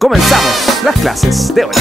Comenzamos las clases de hoy.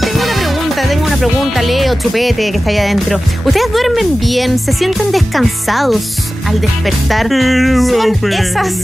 Tengo una pregunta, tengo una pregunta, Leo, Chupete, que está ahí adentro. ¿Ustedes duermen bien? ¿Se sienten descansados al despertar? ¿Son esas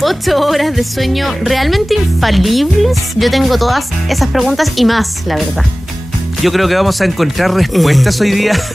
ocho horas de sueño realmente infalibles? Yo tengo todas esas preguntas y más, la verdad. Yo creo que vamos a encontrar respuestas hoy día.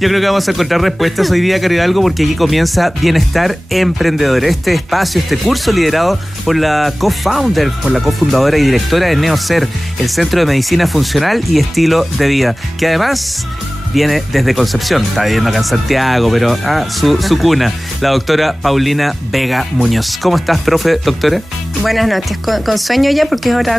Yo creo que vamos a encontrar respuestas hoy día, querido algo, porque aquí comienza Bienestar Emprendedor. Este espacio, este curso liderado por la co-founder, por la cofundadora y directora de Neocer, el Centro de Medicina Funcional y Estilo de Vida, que además viene desde Concepción, está viviendo acá en Santiago, pero ah, su, su cuna, la doctora Paulina Vega Muñoz. ¿Cómo estás, profe, doctora? Buenas noches, con, con sueño ya porque es hora de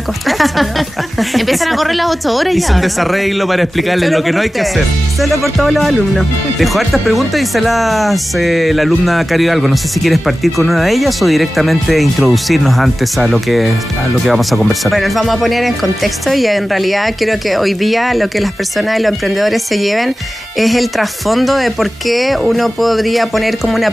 acostarse, ¿no? Empiezan a correr las ocho horas Hice ya. un ¿no? desarreglo para explicarles lo que no hay que hacer. Solo por todos los alumnos. Dejó hartas preguntas y se las eh, la alumna Cari Algo. No sé si quieres partir con una de ellas o directamente introducirnos antes a lo que, a lo que vamos a conversar. Bueno, nos vamos a poner en contexto y en realidad creo que hoy día lo que las personas y los emprendedores se lleven es el trasfondo de por qué uno podría poner como una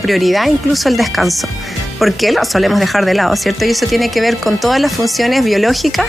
prioridad incluso el descanso. Porque lo solemos dejar de lado, ¿cierto? Y eso tiene que ver con todas las funciones biológicas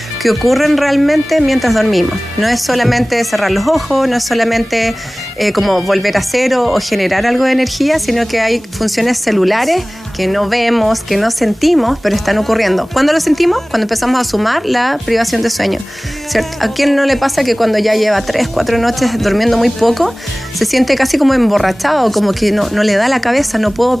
que ocurren realmente mientras dormimos. No es solamente cerrar los ojos, no es solamente eh, como volver a cero o generar algo de energía, sino que hay funciones celulares que no vemos, que no sentimos, pero están ocurriendo. ¿Cuándo lo sentimos? Cuando empezamos a sumar la privación de sueño. ¿cierto? ¿A quién no le pasa que cuando ya lleva tres, cuatro noches durmiendo muy poco, se siente casi como emborrachado, como que no, no le da la cabeza, no puedo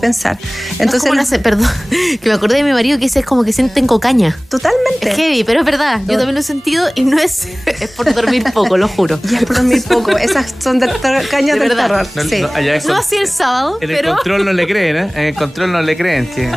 pensar? Entonces, Entonces, perdón, que me acordé de mi marido que dice es como que sienten cocaña. totalmente. Es heavy, pero es verdad. Yo también lo he sentido y no es, es por dormir poco, lo juro. Y es por dormir poco. Esas son de cañas De del verdad. terror. No, sí. no, allá No así el sábado, en el pero control no le creen, ¿eh? En el control no le creen. Que...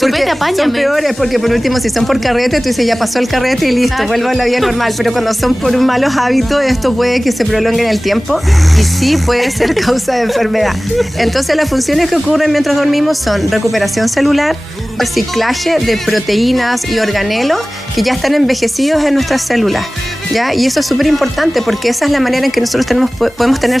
Porque Chupete, apáñame. son peores, porque por último, si son por carrete, tú dices ya pasó el carrete y listo, Exacto. vuelvo a la vida normal. Pero cuando son por un malos hábitos, esto puede que se prolongue en el tiempo y sí puede ser causa de enfermedad. Entonces, las funciones que ocurren mientras dormimos son recuperación celular, reciclaje de proteínas y organelos que ya están envejecidos en nuestras células. ¿Ya? Y eso es súper importante porque esa es la manera en que nosotros tenemos, podemos tener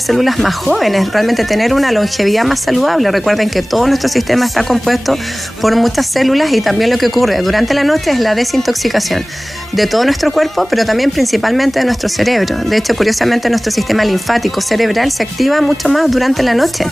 células más jóvenes, realmente tener una longevidad más saludable. Recuerden que todo nuestro sistema está compuesto por muchas células y también lo que ocurre durante la noche es la desintoxicación de todo nuestro cuerpo, pero también principalmente de nuestro cerebro. De hecho, curiosamente, nuestro sistema linfático cerebral se activa mucho más durante la noche.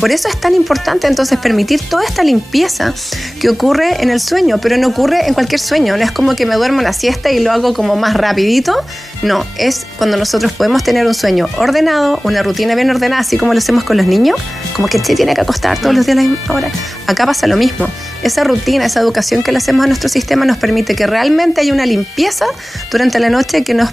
Por eso es tan importante entonces permitir toda esta limpieza que ocurre en el sueño, pero no ocurre en cualquier sueño. No es como que me duermo una siesta y lo hago como más rapidito. No, es cuando nosotros podemos tener un sueño ordenado, una rutina bien ordenada, así como lo hacemos con los niños, como que se tiene que acostar todos los días a la misma hora. Acá pasa lo mismo. Esa rutina, esa educación que le hacemos a nuestro sistema nos permite que realmente haya una limpieza durante la noche que nos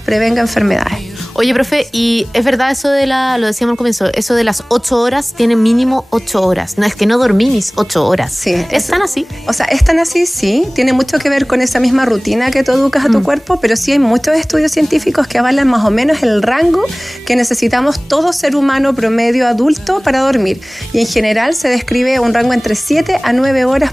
prevenga enfermedades. Oye, profe, y es verdad eso de la, lo decíamos al comienzo, eso de las ocho horas tiene mínimo ocho horas. No es que no dormí mis ocho horas. Sí, ¿Es tan así? O sea, es tan así, sí, tiene mucho que ver con esa misma rutina que tú educas a tu cuerpo, pero sí hay muchos estudios científicos que avalan más o menos el rango que necesitamos todo ser humano promedio adulto para dormir. Y en general se describe un rango entre 7 a 9 horas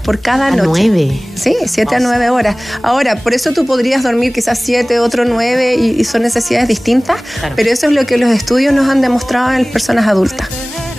por cada A noche. nueve. Sí, 7 a 9 horas. Ahora, por eso tú podrías dormir quizás 7, otro 9 y, y son necesidades distintas, Claro. pero eso es lo que los estudios nos han demostrado en personas adultas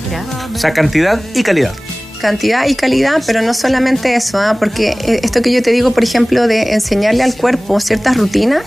Mira. O sea, cantidad y calidad. Cantidad y calidad, pero no solamente eso, ¿ah? porque eh, esto que yo te digo, por ejemplo, de enseñarle al cuerpo ciertas rutinas,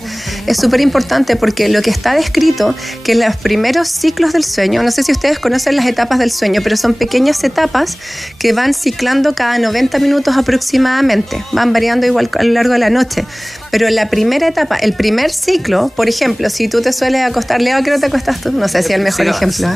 es súper importante porque lo que está descrito, que en los primeros ciclos del sueño, no sé si ustedes conocen las etapas del sueño, pero son pequeñas etapas que van ciclando cada 90 minutos aproximadamente, van variando igual a lo largo de la noche. Pero la primera etapa, el primer ciclo, por ejemplo, si tú te sueles acostar, Leo, ¿a qué hora te acuestas tú? No sé si es el mejor Sí, no, ejemplo.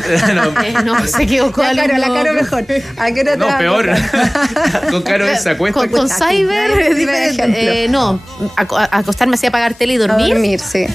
no, no, se equivocó. La Caro, la. Caro mejor. ¿A qué hora te no, peor. con Caro se acuesta. Con, con Puta, Cyber es diferente. Eh, no, aco- a- acostarme así, apagar tele y A dormir. dormir, sí.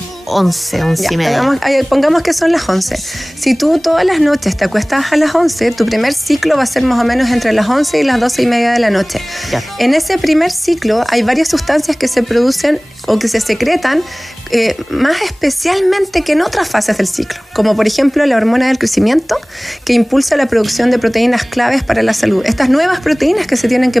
11, 11 Ya, y media. pongamos, pongamos que son las 11. Si tú todas las noches te acuestas a las 11, tu primer ciclo va a ser más o menos entre las 11 y las 12 y media de la noche. Ya. En ese primer ciclo hay varias sustancias que se producen o que se secretan eh, más especialmente que en otras fases del ciclo, como por ejemplo la hormona del crecimiento, que impulsa la producción de proteínas claves para la salud. Estas nuevas proteínas que se tienen que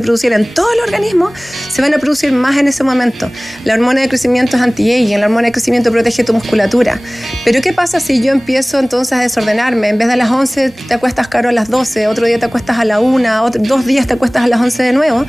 producir en todo el organismo se van a producir más en ese momento. La hormona de crecimiento es anti-aging, la hormona de crecimiento protege tu musculatura. Pero ¿qué pasa si yo empiezo entonces a desordenarme? En vez de a las 11 te acuestas caro a las 12, otro día te acuestas a la 1, otro, dos días te acuestas a las 11 de nuevo,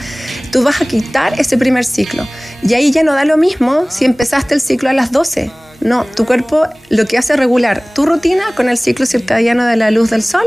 tú vas a quitar ese primer ciclo. Y ahí ya no da lo mismo si empezaste el ciclo a las 12 no, tu cuerpo lo que hace es regular tu rutina con el ciclo circadiano de la luz del sol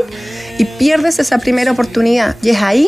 y pierdes esa primera oportunidad. Y es ahí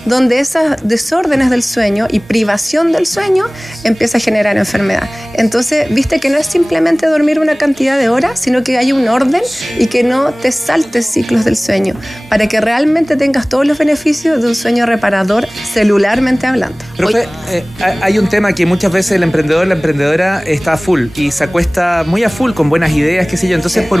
donde esas desórdenes del sueño y privación del sueño empieza a generar enfermedad. Entonces, viste que no es simplemente dormir una cantidad de horas, sino que hay un orden y que no te saltes ciclos del sueño para que realmente tengas todos los beneficios de un sueño reparador celularmente hablando. Profe, eh, hay un tema que muchas veces el emprendedor, la emprendedora está a full y se acuesta muy a full con buenas ideas, qué sé yo. Entonces, por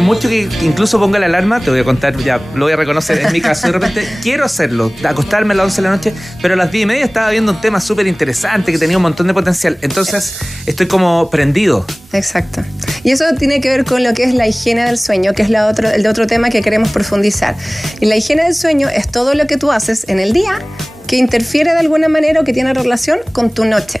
mucho que incluso ponga la alarma, te voy a contar, ya lo voy a reconocer en mi caso, de repente quiero hacerlo, acostarme a las 11 de la noche, pero a las 10 y media estaba viendo un tema súper interesante que tenía un montón de potencial. Entonces, estoy como prendido. Exacto. Y eso tiene que ver con lo que es la higiene del sueño, que es la otro, el otro tema que queremos profundizar. Y la higiene del sueño es todo lo que tú haces en el día que interfiere de alguna manera o que tiene relación con tu noche.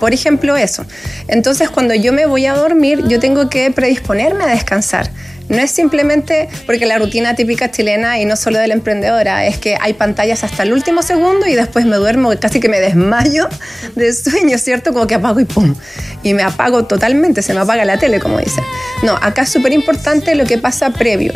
Por ejemplo, eso. Entonces, cuando yo me voy a dormir, yo tengo que predisponerme a descansar. No es simplemente porque la rutina típica chilena y no solo de la emprendedora, es que hay pantallas hasta el último segundo y después me duermo, casi que me desmayo de sueño, ¿cierto? Como que apago y ¡pum! Y me apago totalmente, se me apaga la tele, como dicen. No, acá es súper importante lo que pasa previo.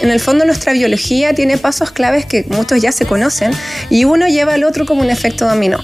En el fondo nuestra biología tiene pasos claves que muchos ya se conocen y uno lleva al otro como un efecto dominó.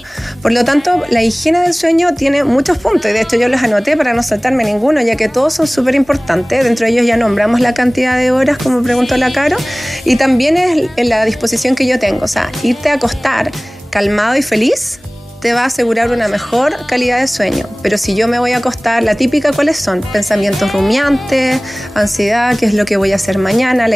Por lo tanto, la higiene del sueño tiene muchos puntos y de hecho yo los anoté para no saltarme ninguno, ya que todos son súper importantes. Dentro de ellos ya nombramos la cantidad de horas, como preguntó la Caro, y también es la disposición que yo tengo, o sea, irte a acostar calmado y feliz te va a asegurar una mejor calidad de sueño. Pero si yo me voy a acostar, la típica, ¿cuáles son? Pensamientos rumiantes, ansiedad, qué es lo que voy a hacer mañana, la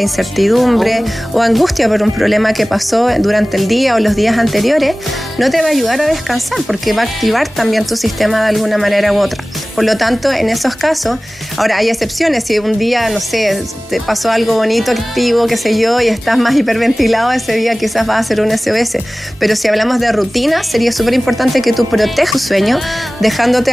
incertidumbre o angustia por un problema que pasó durante el día o los días anteriores, no te va a ayudar a descansar porque va a activar también tu sistema de alguna manera u otra. Por lo tanto, en esos casos, ahora hay excepciones, si un día, no sé, te pasó algo bonito, activo, qué sé yo, y estás más hiperventilado ese día, quizás vas a hacer un SOS. Pero si hablamos de rutina, sería súper importante que tú protejas tu sueño dejándote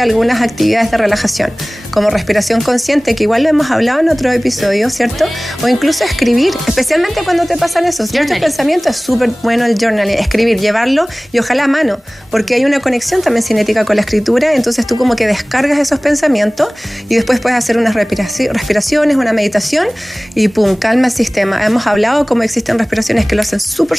algunas actividades de relajación, como respiración consciente, que igual lo hemos hablado en otro episodio, ¿cierto? O incluso escribir, especialmente cuando te pasan esos. Muchos pensamientos, es súper bueno el journaling, escribir, llevarlo y ojalá a mano, porque hay una conexión también cinética con la escritura, entonces tú como que descargas esos pensamientos y después puedes hacer unas respiraciones, una meditación y pum, calma el sistema. Hemos hablado cómo existen respiraciones que lo hacen súper,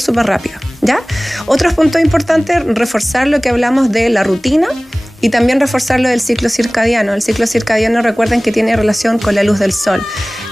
súper rápido, ¿ya? Otros puntos importantes, reforzar lo que hablamos de la rutina y también reforzar lo del ciclo circadiano. El ciclo circadiano recuerden que tiene relación con la luz del sol.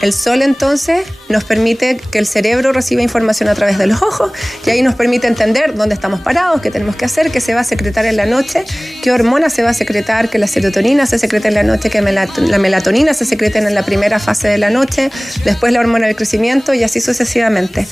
El sol entonces nos permite que el cerebro reciba información a través de los ojos y ahí nos permite entender dónde estamos parados, qué tenemos que hacer, qué se va a secretar en la noche, qué hormona se va a secretar, que la serotonina se secreta en la noche, que la melatonina se secreta en la primera fase de la noche, después la hormona del crecimiento y así sucesivamente.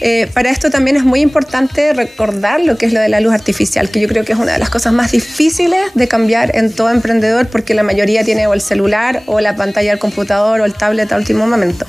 Eh, para esto también es muy importante recordar lo que es lo de la luz artificial, que yo creo que es una de las cosas más difíciles de cambiar en todo emprendedor porque la mayoría tiene o el celular o la pantalla del computador o el tablet a último momento.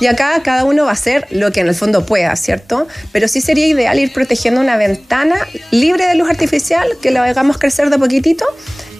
Y acá cada uno va a hacer lo que en el fondo pueda, ¿cierto? Pero sí sería ideal ir protegiendo una ventana libre de luz artificial, que la hagamos crecer de poquitito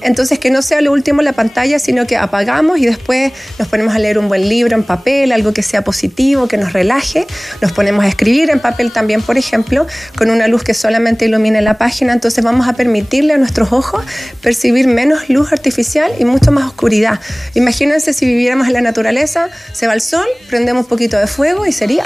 entonces, que no sea lo último la pantalla, sino que apagamos y después nos ponemos a leer un buen libro en papel, algo que sea positivo, que nos relaje. Nos ponemos a escribir en papel también, por ejemplo, con una luz que solamente ilumine la página. Entonces, vamos a permitirle a nuestros ojos percibir menos luz artificial y mucho más oscuridad. Imagínense si viviéramos en la naturaleza, se va el sol, prendemos un poquito de fuego y sería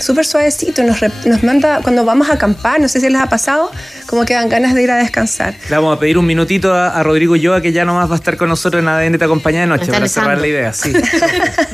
súper suavecito. Nos, manda, cuando vamos a acampar, no sé si les ha pasado, como que dan ganas de ir a descansar. Le vamos a pedir un minutito a, Rodrigo Yoa, que ya nomás va a estar con nosotros en ADN Te Acompaña de Noche, para cerrar la idea. Sí.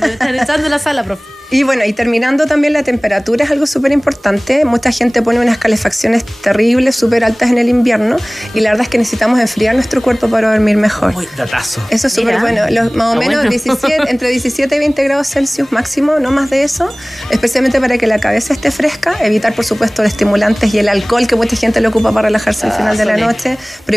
Me están echando la sala, profe. Y bueno, y terminando también la temperatura es algo súper importante. Mucha gente pone unas calefacciones terribles, súper altas en el invierno y la verdad es que necesitamos enfriar nuestro cuerpo para dormir mejor. Uy, datazo. Eso es súper bueno. más o menos entre 17 y 20 grados Celsius máximo, no más de eso, especialmente para que la cabeza esté fresca. Evitar, por supuesto, los estimulantes y el alcohol que mucha gente lo ocupa para relajarse al ah, final de la noche, pero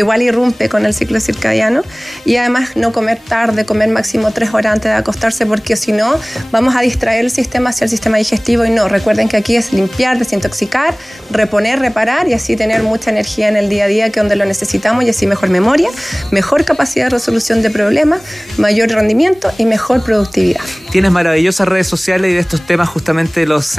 igual irrumpe con el ciclo circadiano. Y además no comer tarde, comer máximo tres horas antes de acostarse porque si no vamos a distraer el sistema hacia el sistema digestivo y no. Recuerden que aquí es limpiar, desintoxicar, reponer, reparar y así tener mucha energía en el día a día que es donde lo necesitamos y así mejor memoria, mejor capacidad de resolución de problemas, mayor rendimiento y mejor productividad. Tienes maravillosas redes sociales y de estos temas justamente los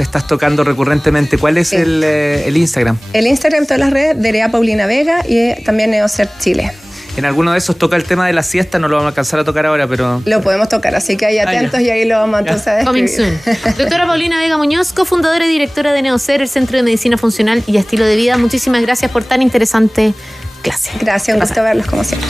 estás tocando recurrentemente. ¿Cuál es el, eh, el, Instagram? El Instagram, todas las redes, Derea Paulina Vega y eh, también Neocert Chile. En alguno de esos toca el tema de la siesta, no lo vamos a alcanzar a tocar ahora, pero. Lo podemos tocar, así que ahí ah, atentos y ahí lo vamos a entonces Coming soon. Doctora Paulina Vega Muñoz, cofundadora y directora de Neocer, el Centro de Medicina Funcional y Estilo de Vida. Muchísimas gracias por tan interesante clase. Gracias, un gusto verlos como siempre.